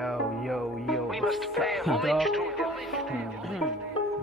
Yo, yo, yo. We must pay Dog. homage to the Hmm.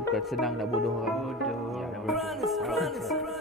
Bukan senang nak bodoh orang. Bodoh. Ya, bodoh.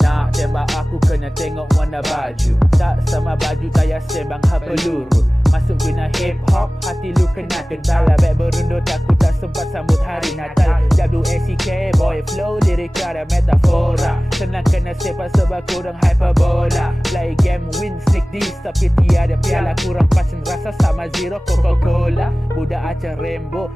Nak tembak aku kena tengok warna baju Tak sama baju tayar sembang hak peluru Masuk guna hip hop hati lu kena kental Abek berundur tak sempat sambut hari Natal. WSCK boy flow lirik ada metafora. Senang kena sepak sebab kurang hyperbola. Play game win sneak this tapi tiada piala. Kurang passion rasa sama zero Coca-Cola. Budak acah Rambo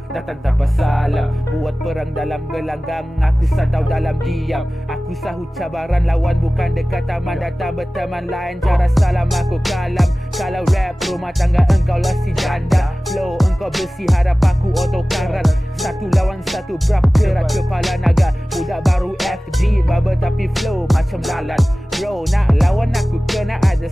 datang tanpa salam. Buat perang dalam gelanggang Aku santau dalam diam. Aku sahut cabaran lawan bukan dekat taman. Datang berteman lain cara salam aku kalam. Kalau rap rumah tangga engkau lah si janda. Flow engkau bersih harap aku otokarat Satu lawan satu berap kerat kepala naga. Budak baru FG baba tapi flow macam lalat. Bro nak lawan aku kena ada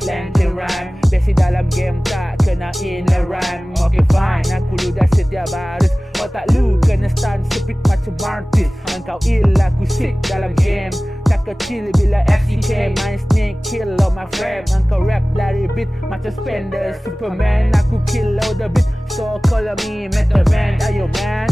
slang and rhyme. Besi dalam game tak kena in a rhyme. Okay fine aku ludah setiap baris. Otak lu kena stun speed macam artis. Engkau ill aku sick dalam game. Tak kecil bila FCK Main snake kill all my friend. Engkau rap lari beat macam spender Superman. Aku kill all the beat So call me Metal Man Ayo man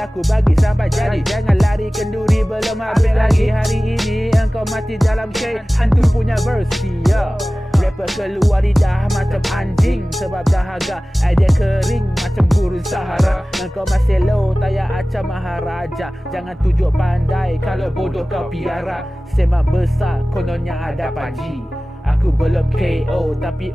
aku bagi sampai jadi. Jangan lari kenduri belum habis lagi. hari ini Engkau mati dalam cake Hantu punya versi yo Rapper keluar lidah macam anjing. Sebab dahaga idea kering macam guru Sahara Engkau masih low tayar acam maharaja. Jangan tunjuk pandai kalau bodoh kau piara. Semak besar kononnya ada panji Aku belum KO Tapi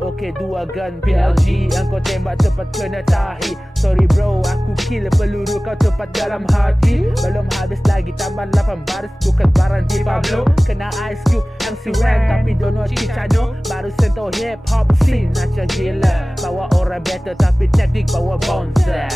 okay dua gun PLG Engkau tembak tepat kena tahi. Sorry bro aku kill peluru kau tepat dalam hati. Belum habis lagi tambah 8 baris Bukan barang di Pablo. Kena ice cube MC Ran Tapi dono Chicano Baru sentuh hip hop scene Macam gila. Bawa orang better tapi teknik bawa bouncer